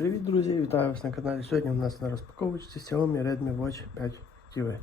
Привіт, друзі! Вітаю вас на каналі. Сьогодні у нас на розпаковочці Xiaomi Redmi Watch 5 TV,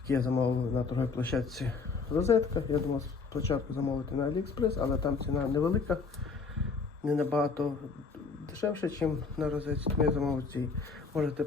який я замовив на торговій площадці Розетка. Я думав спочатку замовити на AliExpress, але там ціна невелика, не набагато дешевше, ніж на розетці. Тому я замовив цей. Можете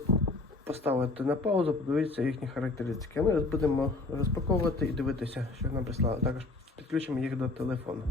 поставити на паузу, подивитися їхні характеристики. А ми будемо розпаковувати і дивитися, що нам прислали. Також підключимо їх до телефону.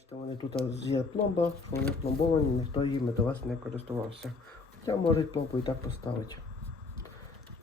Бачите, вони тут є пломба, вони пломбовані, ніхто їм до вас не користувався. Хоча можуть пломбу і так поставити.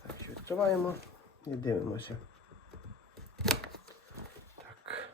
Так, що відкриваємо і дивимося. Так.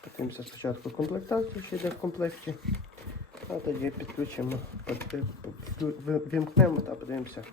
Подивимося спочатку комплектацію, що йде в комплекті. А тоді підключимо, вимкнемо та подивимося.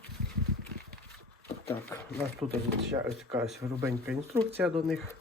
Так, у нас тут ось якась грубенька інструкція до них.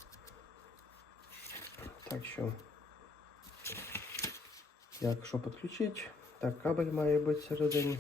Так що, як що підключити? Так, кабель має бути всередині.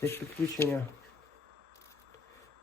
Це підключення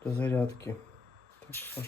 до зарядки. Так що,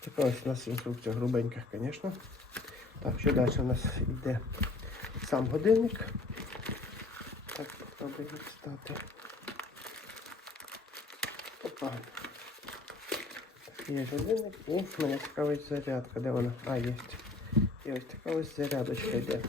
така ось у нас інструкція грубенька, звісно. Так, що далі у нас йде сам годинник. Так, попробуємо встати. Опа. Є годинник і мене цікавить зарядка. Де вона? А, є. І ось така ось зарядочка йде.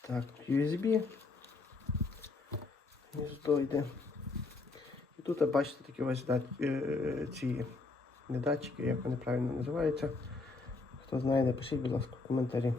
Так, USB. Гніздо йде. І тут бачите такі ось дат... е, ці не датчики, як вони правильно називаються. Хто знає, напишіть, будь ласка, в коментарі.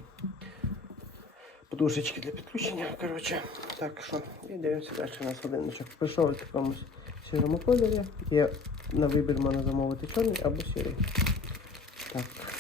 Подушечки для підключення. Коротше, так що, і дивимося далі у нас годинничок. Прийшов в такому сірому кольорі. Є на вибір можна замовити чорний або сірий. Так.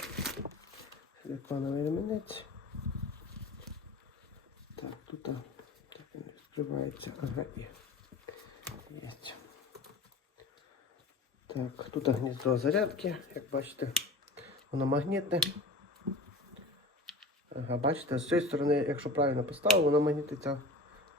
Силиконовий ремінець. Так, тут так він відкривається. Ага, є. Є. Так, тут гніздо зарядки, як бачите, воно магнітне. Ага, бачите, з цієї сторони, якщо правильно поставив, воно магнітиться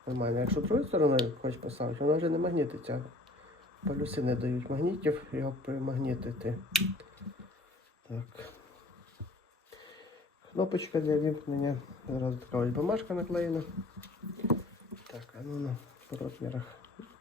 нормально. Якщо другою стороною хочеш поставити, воно вже не магнітиться. Полюси не дають магнітів, його примагнітити. Так. Кнопочка для вімкнення. Зараз така ось бумажка наклеєна. Так, а ну, ну по розмірах.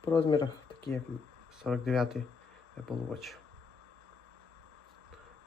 По розмірах такі як 49 Apple Watch.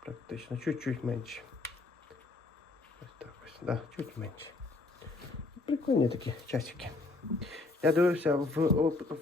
Практично чуть-чуть менше. Ось так ось, да, чуть менше. Прикольні такі часики. Я дивився, в,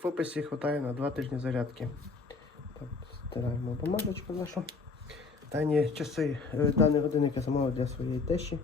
в описі вистачає на 2 тижні зарядки. Так, стираємо бумажечку нашу. Дані часи, е, даний годинник я замовив для своєї тещі.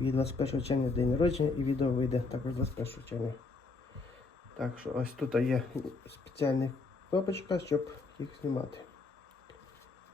Її 21 червня день народження і відео вийде також 21 червня. Так що ось тут є спеціальна кнопочка, щоб їх знімати.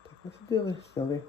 Так, насадили, зняли.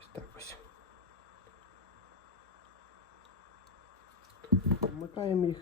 Ось так ось. Вмикаємо їх.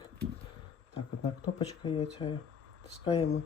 Так, одна кнопочка є ця. Тискаємо.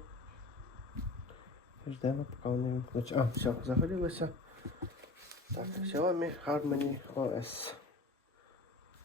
Ждемо, поки вони вимкнуться. А, все, загорілося. Так, Xiaomi Harmony OS.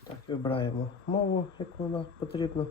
Так, вибираємо мову, яку нам потрібно.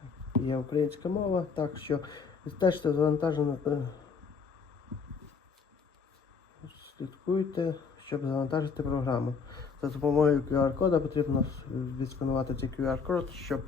Так, є українська мова, так що теж це завантажено. Слідкуйте, щоб завантажити програму. За допомогою QR-кода потрібно відсканувати цей QR-код, щоб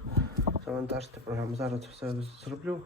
завантажити програму. Зараз все зроблю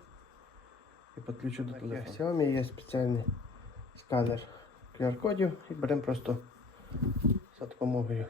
і підключу до телефону. В Xiaomi є спеціальний сканер QR-кодів і беремо просто за допомогою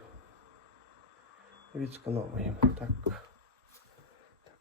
відскановуємо. Так. так.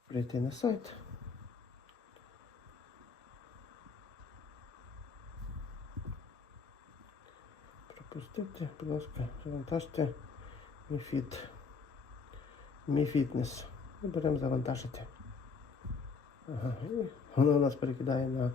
Прийти на сайт. Пропустити, будь ласка, завантажте MiFit. MiFitness. Беремо завантажити. Ага, і воно у нас перекидає на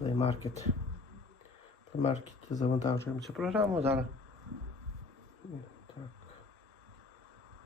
Play Market. Play Market завантажуємо цю програму. Зараз. Так.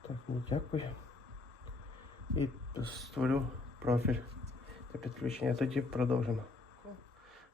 Так, ну дякую. І створю профіль для підключення. Тоді продовжимо.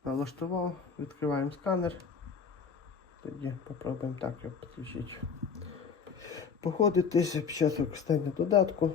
Налаштував, відкриваємо сканер. Тоді попробуємо так його підключити. походитися під час використання додатку,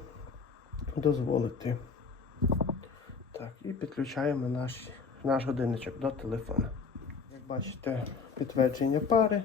дозволити. Так, і підключаємо наш, наш годинничок до телефона. Як бачите, підтвердження пари.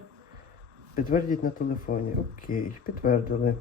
Підтвердіть на телефоні. Окей, підтвердили.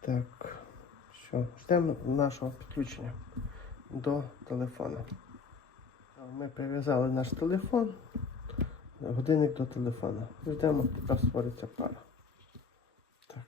Так, що, ждемо нашого підключення до телефона. Ми прив'язали наш телефон, годинник до телефона. Ждемо, поки створиться пара. Так.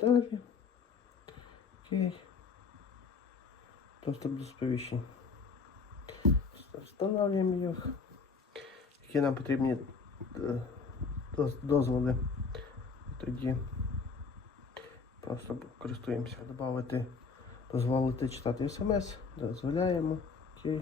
Далі. Окей. Доступ до сповіщень. Встановлюємо їх. Які нам потрібні е, дозволи. Тоді просто користуємося. Добавити, дозволити читати смс, дозволяємо. Окей.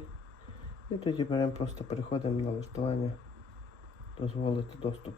І тоді беремо, просто переходимо на налаштування, дозволити доступ.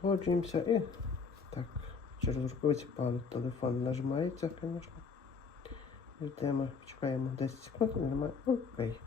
Погоджуємося і так, через рукавиці пан телефон нажимається, звісно. Ждемо, чекаємо 10 секунд, нажимаємо окей.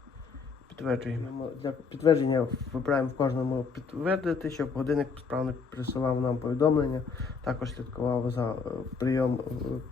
Підтверджуємо. Для підтвердження вибираємо в кожному підтвердити, щоб годинник справно присилав нам повідомлення. Також слідкував за е, прийом,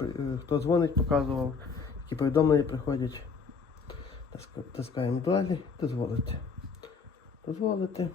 е, е, хто дзвонить, показував, які повідомлення приходять. Тискаємо далі, дозволити. Дозволити.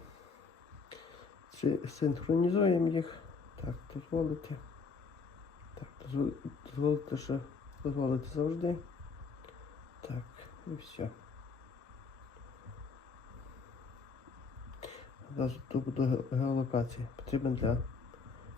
Синхронізуємо їх. Так, дозволити. Так, дозволити, що дозволити завжди. Так, і все. Доступ до ге- геолокації потрібен для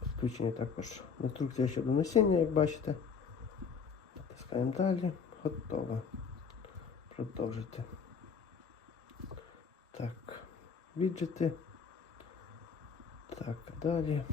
підключення також інструкція щодо носіння, як бачите. Натискаємо далі. Готово. Продовжити. Так, віджити. Так, далі.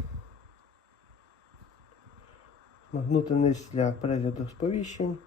Магнути низ для перегляду сповіщень.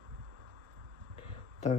Так.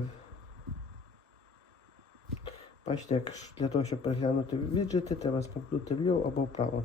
Бачите, як для того, щоб переглянути віджити, треба змахнути вліво або вправо.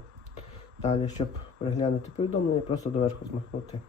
Далі, щоб переглянути повідомлення, просто доверху змахнути.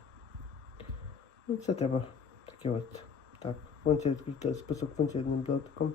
І це треба таке от. Так, функція відкрита, список функцій одним додатком.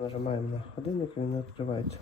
Нажимаємо на годинник і він відкривається.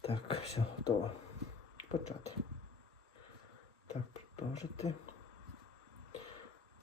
Так, все, готово. Почати. Так, продовжити.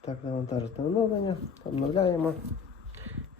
Так, завантажити оновлення. Обновляємо.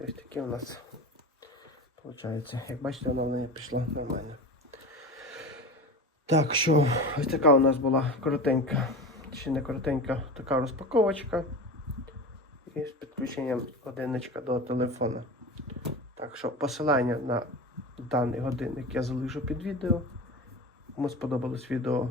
І ось таке у нас виходить. Як бачите, оновлення пішло нормально. Так, що ось така у нас була коротенька, чи не коротенька, така розпаковочка. І з підключенням годинничка до телефона. Так що посилання на даний годинник я залишу під відео. Кому сподобалось відео,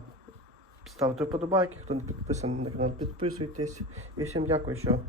ставте вподобайки. Хто не підписаний на канал, підписуйтесь. І всім дякую, що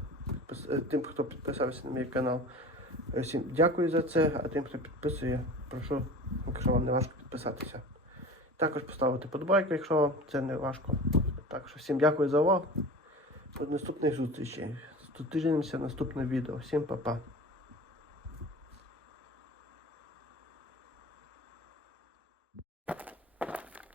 е, тим, хто підписався на мій канал. е, Всім дякую за це, а тим, хто підписує, прошу, якщо вам не важко підписатися. Також поставити подобайку, якщо вам це не важко. Так що всім дякую за увагу. До наступних зустрічей. Зустрінемося в наступне відео. Всім па-па.